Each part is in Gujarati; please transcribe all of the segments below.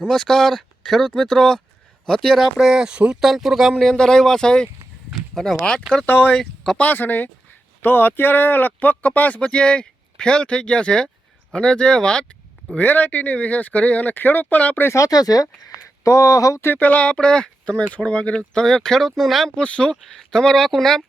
નમસ્કાર ખેડૂત મિત્રો. અત્યારે આપણે સુલતાનપુર ગામની અંદર આવ્યા છે અને વાત કરતા હોય કપાસની તો અત્યારે લગભગ કપાસ પછી ફેલ થઈ ગયા છે. અને જે વાત વેરાયટીની વિશેષ કરી અને ખેડૂત પણ આપણી સાથે છે તો સૌથી પહેલાં આપણે તમે છોડવા કરી તો એ ખેડૂતનું નામ પૂછશું. તમારું આખું નામ?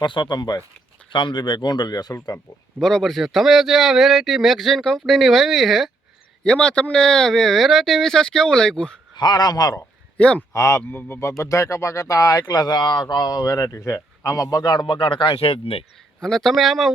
પરસોત્તમભાઈ સામજીભાઈ ગોંડલિયા સુલતાનપુર. બરોબર છે. તમે જે આ વેરાયટી મેગઝીન કંપનીની વાવી છે એમાં તમને વેરાયટી વિશેષ કેવું લાગ્યું? હારામ હારો. એમ? હા બધા કપા કરતા આ એકલા વેરાયટી છે. આમાં બગાડ બગાડ કાંઈ છે જ નહીં. અને તમે આમાં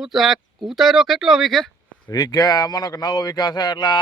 ઉતાર્યો કેટલો વીઘે? વીઘે માનો કે નવો વીઘા છે એટલે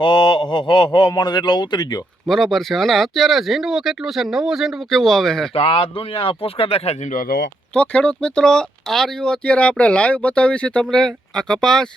હો હો હો હો મણ જેટલો ઉતરી ગયો. બરોબર છે. અને અત્યારે ઝીંડવું કેટલું છે? નવું ઝીંડવું કેવું આવે છે? તો આ દુનિયા પુષ્કળ દેખાય જીંડવા તો. તો ખેડૂત મિત્રો આ રહ્યું અત્યારે આપણે લાઈવ બતાવી છે તમને. આ કપાસ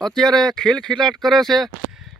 અત્યારે ખીલખીલાટ કરે છે.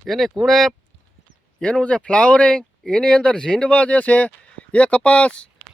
એની કુણેપ એનું જે ફ્લાવરિંગ એની અંદર ઝીંડવા જે છે એ કપાસ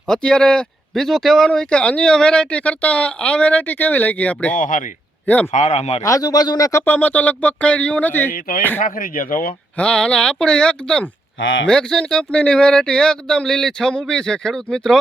અત્યારે બીજું કહેવાનું કે અન્ય વેરાયટી કરતાં આ વેરાયટી કેવી લાગી આપણે? બહુ એમ. હારા આજુબાજુના કપામાં તો લગભગ કઈ રહ્યું નથી. એ તો એ ખાખરી ગયા તો હા. અને આપણે એકદમ હા. મેગઝીન કંપનીની વેરાયટી એકદમ લીલી છમ ઊભી છે ખેડૂત મિત્રો.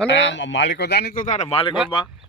અને માલિકો જાણી તો તારે માલિકો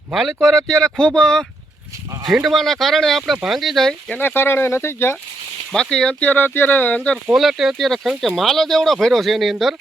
માલિકો અત્યારે ખૂબ ઝીંડવાના કારણે આપણે ભાંગી જાય એના કારણે નથી ગયા. બાકી અત્યારે અત્યારે અંદર ક્વોલિટી અત્યારે કારણ કે માલ જ એવડો ફેરો છે એની અંદર.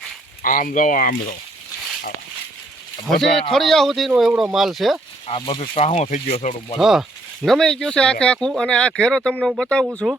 આમ જો આમ જો. હજી થળિયા સુધીનો એવડો માલ છે. આ બધું સાહો થઈ ગયો થોડું હા નમી ગયું છે આખે આખું. અને આ ઘેરો તમને હું બતાવું છું.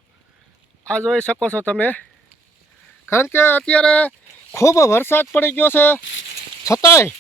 આ જોઈ શકો છો તમે. કારણ કે અત્યારે ખૂબ વરસાદ પડી ગયો છે. છતાંય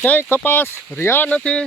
ક્યાંય કપાસ રહ્યા નથી.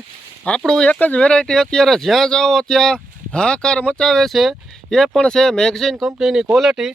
આપણું એક જ વેરાયટી અત્યારે જ્યાં જાઓ ત્યાં હાહાકાર મચાવે છે. એ પણ છે મેગઝીન કંપનીની ક્વોલિટી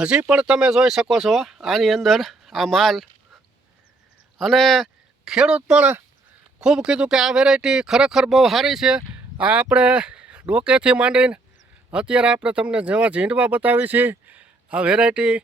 હજી પણ તમે જોઈ શકો છો આની અંદર આ માલ. અને ખેડૂત પણ ખૂબ કીધું કે આ વેરાયટી ખરેખર બહુ સારી છે. આ આપણે ડોકેથી માંડીને અત્યારે આપણે તમને જેવા ઝીંડવા બતાવી છે આ વેરાયટી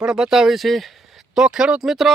પણ બતાવી છે તો ખેડૂત મિત્રો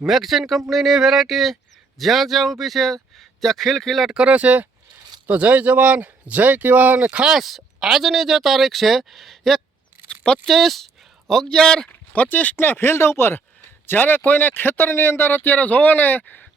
મેગઝીન કંપનીની વેરાયટી જ્યાં જ્યાં ઊભી છે, ત્યાં ખીલખીલાટ કરે છે. તો જય જવાન, જય કિવાન. ખાસ આજની જે તારીખ છે, એ પચીસ અગિયાર પચીસના ફિલ્ડ ઉપર. જ્યારે કોઈને ખેતરની અંદર અત્યારે જોવો ને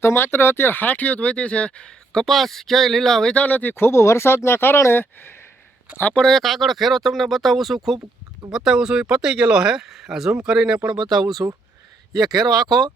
તો માત્ર અત્યારે હાઠીઓ જ વધી છે. કપાસ ક્યાંય લીલા વધ્યા નથી. ખૂબ વરસાદના કારણે આપણે એક આગળ ખેરો તમને બતાવું છું. ખૂબ બતાવું છું, એ પતી ગયેલો છે આ ઝૂમ કરીને પણ બતાવું છું. એ ઘેરો આખો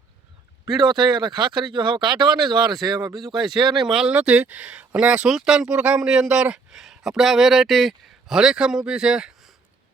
પીળો થઈ અને ખાખરી ગયો હવે કાઢવાની જ વાર છે એમાં બીજું કાંઈ છે નહીં માલ નથી. અને આ સુલતાનપુર ગામની અંદર આપણે આ વેરાયટી હરેખમ ઊભી છે.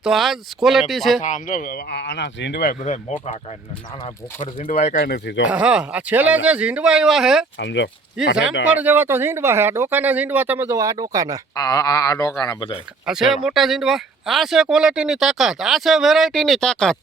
તો આ જ ક્વોલિટી છે. આના ઝીંડવાય બધા મોટા કાંઈ નાના ભોખર ઝીંડવાય કાંઈ નથી જો. હા આ છેલ્લા જે. ઝીંડવા એવા છે સમજો એ જામફળ જેવા તો ઝીંડવા છે આ ડોકાના ઝીંડવા તમે જો આ ડોકાના. આ આ આ ડોકાના બધા આ છે મોટા ઝીંડવા. આ છે ક્વોલિટીની તાકાત. આ છે વેરાયટીની તાકાત.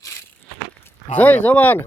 જય જવાન.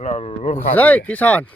જય કિસાન.